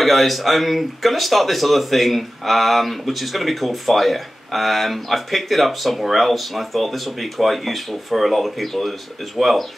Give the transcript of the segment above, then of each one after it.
Alright guys, I'm going to start this other thing, um, which is going to be called FIRE. Um, I've picked it up somewhere else and I thought this will be quite useful for a lot of people as, as well.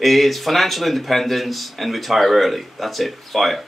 It's financial independence and retire early. That's it, FIRE.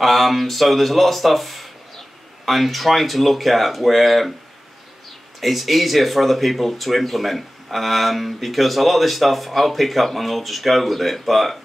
Um, so there's a lot of stuff I'm trying to look at where it's easier for other people to implement. Um, because a lot of this stuff I'll pick up and I'll just go with it, but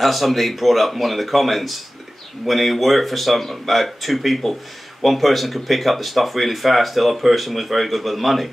as somebody brought up in one of the comments, when he worked for some two people, one person could pick up the stuff really fast, the other person was very good with money.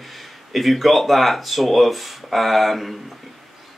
If you've got that sort of um,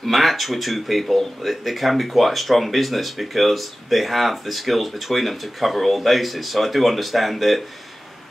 match with two people, it, they can be quite a strong business because they have the skills between them to cover all bases. So I do understand that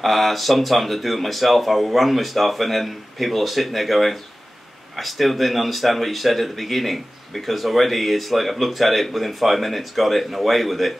uh, sometimes I do it myself, I will run my stuff and then people are sitting there going, I still didn't understand what you said at the beginning because already it's like I've looked at it within five minutes, got it and away with it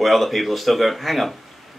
where other people are still going, hang on,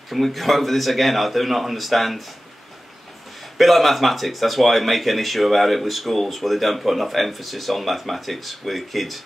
can we go over this again? I do not understand. A bit like mathematics, that's why I make an issue about it with schools where they don't put enough emphasis on mathematics with kids.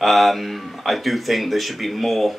Um, I do think there should be more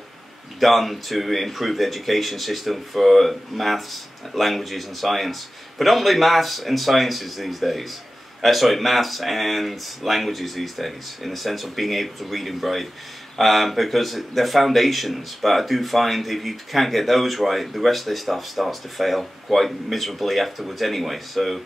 done to improve the education system for maths, languages and science. Predominantly maths and sciences these days. Uh, sorry, maths and languages these days, in the sense of being able to read and write um, because they're foundations. But I do find if you can't get those right, the rest of this stuff starts to fail quite miserably afterwards anyway. So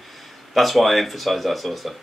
that's why I emphasise that sort of stuff.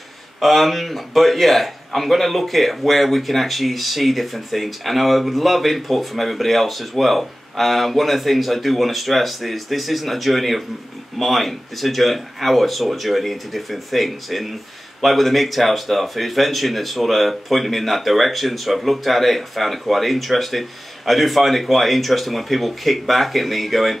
Um, but yeah, I'm going to look at where we can actually see different things, and I would love input from everybody else as well. Uh, one of the things I do want to stress is this isn't a journey of mine. This is a journey, our sort of journey into different things. In like with the MGTOW stuff, it was venturing that sort of pointed me in that direction. So I've looked at it, I found it quite interesting. I do find it quite interesting when people kick back at me going,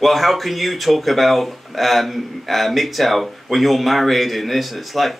well, how can you talk about um, uh, MGTOW when you're married and this? It's like,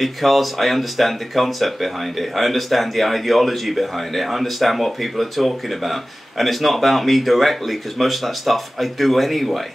because I understand the concept behind it. I understand the ideology behind it. I understand what people are talking about. And it's not about me directly because most of that stuff I do anyway.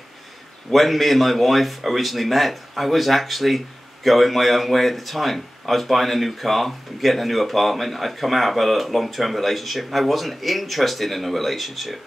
When me and my wife originally met, I was actually going my own way at the time. I was buying a new car, getting a new apartment. I'd come out of a long-term relationship. I wasn't interested in a relationship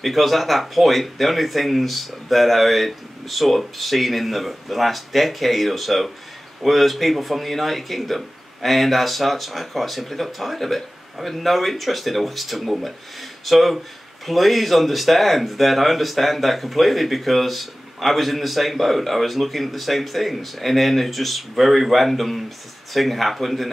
because at that point, the only things that I had sort of seen in the, the last decade or so was people from the United Kingdom. And as such, I quite simply got tired of it. I had no interest in a Western woman. So please understand that I understand that completely because I was in the same boat. I was looking at the same things, and then it just very random th thing happened, and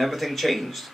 everything changed.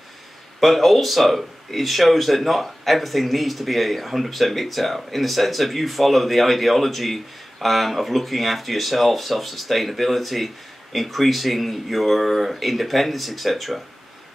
But also, it shows that not everything needs to be a 100% mixed out In the sense of you follow the ideology um, of looking after yourself, self-sustainability, increasing your independence, etc.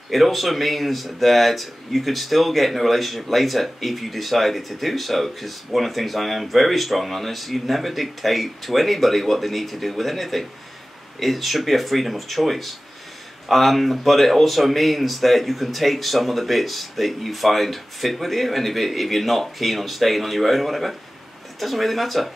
It also means that you could still get in a relationship later if you decided to do so. Because one of the things I am very strong on is you never dictate to anybody what they need to do with anything. It should be a freedom of choice. Um, but it also means that you can take some of the bits that you find fit with you, and if, it, if you're not keen on staying on your own or whatever, it doesn't really matter.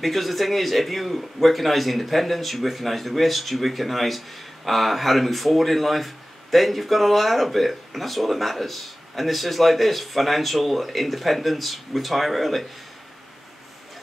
Because the thing is, if you recognize the independence, you recognize the risks, you recognize uh, how to move forward in life, then you've got a lot out of it, and that's all that matters. And this is like this, financial independence, retire early.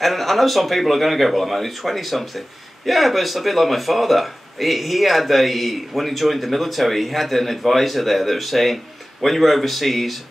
And I know some people are going to go, well, I'm only 20 something. Yeah, but it's a bit like my father. He, he had a, when he joined the military, he had an advisor there that was saying, when you're overseas,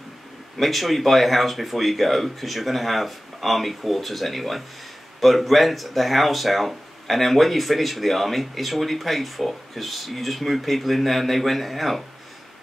make sure you buy a house before you go, because you're going to have army quarters anyway. But rent the house out and then when you finish with the army, it's already paid for because you just move people in there and they rent it out.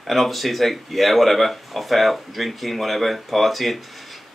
And obviously think, yeah, whatever, off out, drinking, whatever, partying.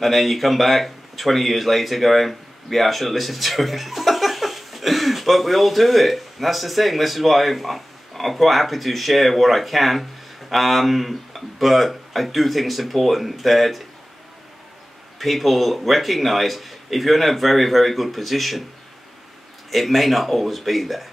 And then you come back 20 years later going, yeah, I should have listened to it. but we all do it. And that's the thing. This is why I'm, I'm quite happy to share what I can. Um, but I do think it's important that people recognize if you're in a very, very good position, it may not always be there.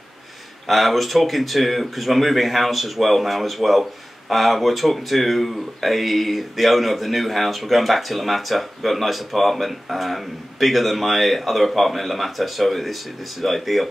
Uh, I was talking to, because we're moving house as well now as well, uh, we're talking to a the owner of the new house. We're going back to La Mata. We've got a nice apartment, um, bigger than my other apartment in La Mata, so this this is ideal.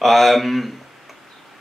Um,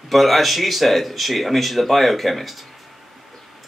but as she said, she I mean she's a biochemist,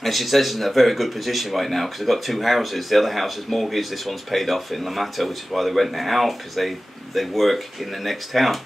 and she says she's in a very good position right now because they've got two houses. The other house is mortgaged. This one's paid off in La Mata, which is why they're renting it out because they they work in the next town.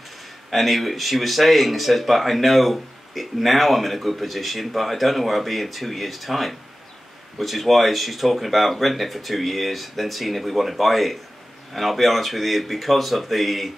And he, she was saying, he says, but I know it, now I'm in a good position, but I don't know where I'll be in two years' time. Which is why she's talking about renting it for two years, then seeing if we want to buy it. And I'll be honest with you, because of the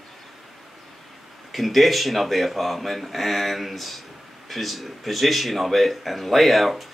condition of the apartment and pos position of it and layout,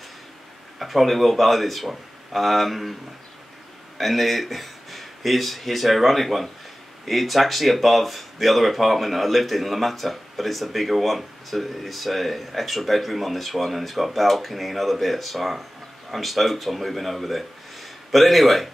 I probably will buy this one. Um, and the, here's, here's an ironic one. It's actually above the other apartment I lived in, La Mata, but it's a bigger one. So it's a extra bedroom on this one, and it's got a balcony and other bits. So I, I'm stoked on moving over there. But anyway,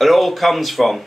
it all comes from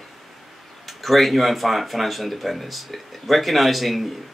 creating your own financial independence. Recognizing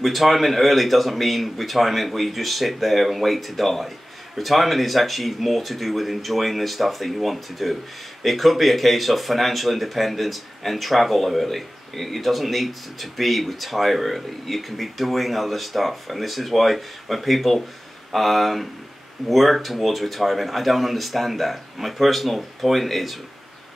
retirement early doesn't mean retirement where you just sit there and wait to die. Retirement is actually more to do with enjoying the stuff that you want to do. It could be a case of financial independence and travel early. It doesn't need to be retire early. You can be doing other stuff. And this is why when people um, work towards retirement, I don't understand that. My personal point is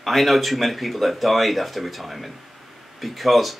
I know too many people that died after retirement because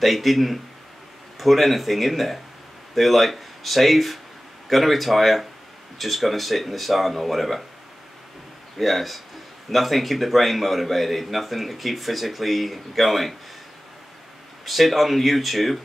they didn't put anything in there. They're like, save, gonna retire, just going to sit in the sun or whatever. Yes. Nothing keep the brain motivated, nothing to keep physically going. Sit on YouTube,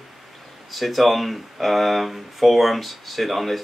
sit on um, forums, sit on this.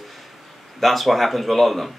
That's what happens with a lot of them.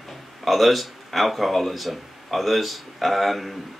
Others, alcoholism. Others, um,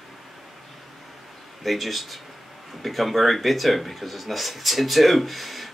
they just become very bitter because there's nothing to do.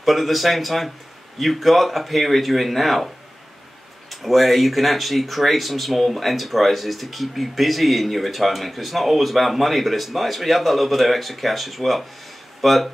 But at the same time, you've got a period you're in now where you can actually create some small enterprises to keep you busy in your retirement because it's not always about money but it's nice when you have that little bit of extra cash as well. But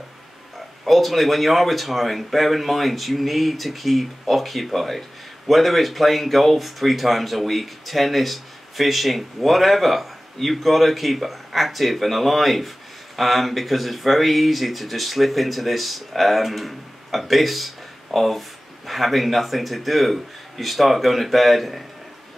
ultimately when you are retiring bear in mind you need to keep occupied. Whether it's playing golf three times a week tennis fishing whatever you've got to keep active and alive um, because it's very easy to just slip into this um, abyss of having nothing to do you start going to bed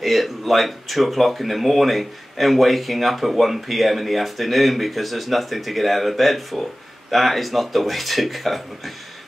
at like 2 o'clock in the morning and waking up at 1 p.m. in the afternoon because there's nothing to get out of bed for. That is not the way to go.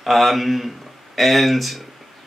Um, and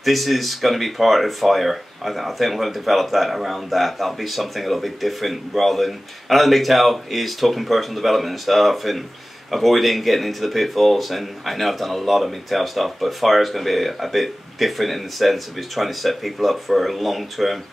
this is going to be part of FIRE. I, th I, think we're going to develop that around that. That'll be something a little bit different rather than. another know MGTOW is talking personal development and stuff and avoiding getting into the pitfalls. And I know I've done a lot of MGTOW stuff, but FIRE is going to be a, a bit different in the sense of it's trying to set people up for a long-term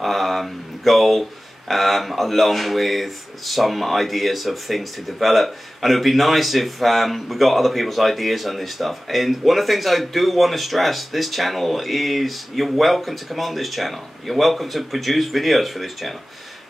um, goal um, along with some ideas of things to develop. And it would be nice if um, we got other people's ideas on this stuff. And one of the things I do want to stress this channel is you're welcome to come on this channel. You're welcome to produce videos for this channel.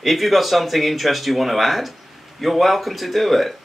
If you've got something interesting you want to add you're welcome to do it.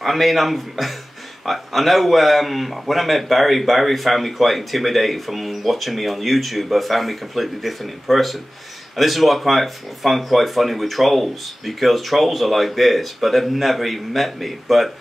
I mean I'm I, I know um, when I met Barry, Barry found me quite intimidating from watching me on YouTube, but found me completely different in person. And this is what I quite found quite funny with trolls, because trolls are like this, but they've never even met me. But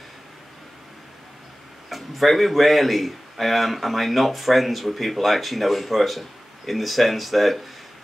very rarely am I not friends with people I actually know in person, in the sense that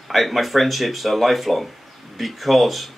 I, my friendships are lifelong, because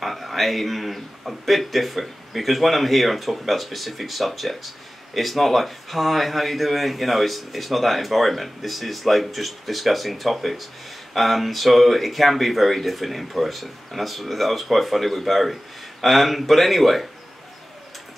I, I'm a bit different because when I'm here I'm talking about specific subjects. It's not like hi how you doing? You know it's it's not that environment. This is like just discussing topics. Um, so it can be very different in person. And that's that was quite funny with Barry. Um, but anyway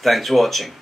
thanks for watching